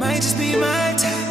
might just be my type.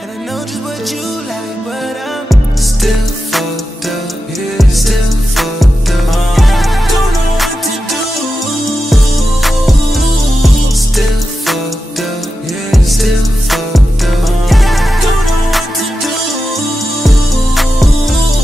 And I know just what you like, but I'm still fucked up. Yeah, still fucked up. Don't know what to do. Still fucked up. Yeah, still fucked up. Don't know what to do.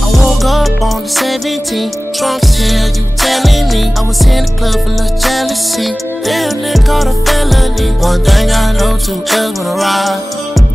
I woke up on the 17th, drunk as was in the club full of jealousy. Damn, they caught a felony. One thing I know, two else wanna ride.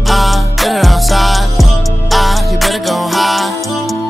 I get it outside. I, you better go high.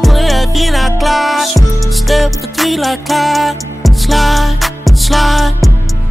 Put that feet like Clyde. Step with the three like Clyde. Slide, slide.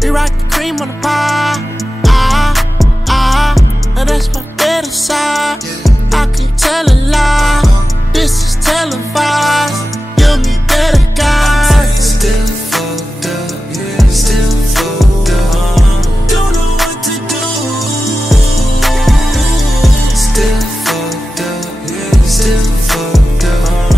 We rock the cream on the pie. Ah, ah. Now that's my better side.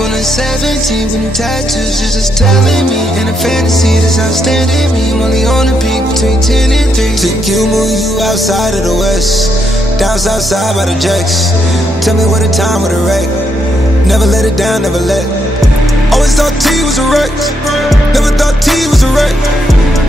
On the 17th with new tattoos, you're just telling me. In a fantasy that's outstanding me. I'm only on the peak between 10 and 3. Think you move you outside of the west. Down south side by the jacks. Tell me what a time with a wreck. Never let it down, never let. Always thought T was a wreck. Never thought T was a wreck.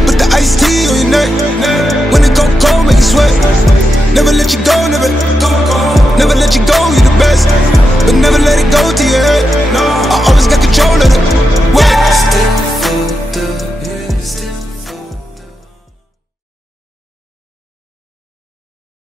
Put the iced tea on your neck. When it go cold, make you sweat. Never let you go, never.